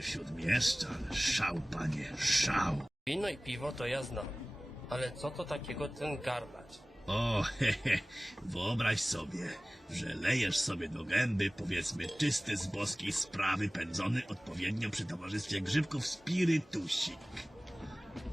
Ale śródmieszczan, szał, panie, szał. Wino i piwo to ja znam. Ale co to takiego ten garlacz? O, hehe, wyobraź sobie, że lejesz sobie do gęby, powiedzmy, czysty z boskiej sprawy, pędzony odpowiednio przy towarzystwie grzybków spirytusik.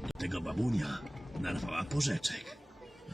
Do tego babunia narwała porzeczek.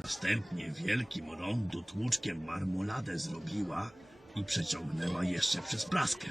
Następnie wielkim rondu tłuczkiem marmoladę zrobiła i przeciągnęła jeszcze przez praskę,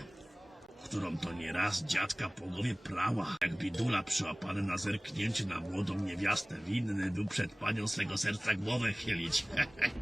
którą to nieraz dziadka po głowie prała. Jak bidula przyłapany na zerknięcie na młodą niewiastę winny był przed panią swego serca głowę chylić.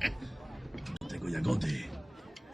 Do tego jagody,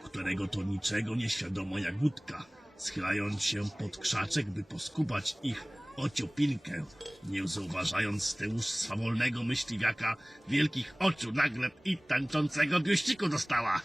którego to niczego nieświadoma jagódka, schylając się pod krzaczek, by poskubać ich ociupinkę, nie zauważając z tyłu swawolnego myśliwiaka wielkich oczu nagle i tańczącego biuściku dostała.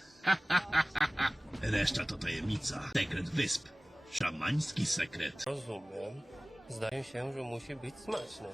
Reszta to tajemnica, sekret wysp, szamański sekret. Rozumiem. Zdaje się, że musi być smaczny.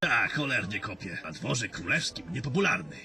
Tak, cholernie kopie. Na dworze królewskim niepopularny.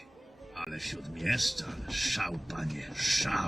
Ale wśród mieszczan szał, panie, szał.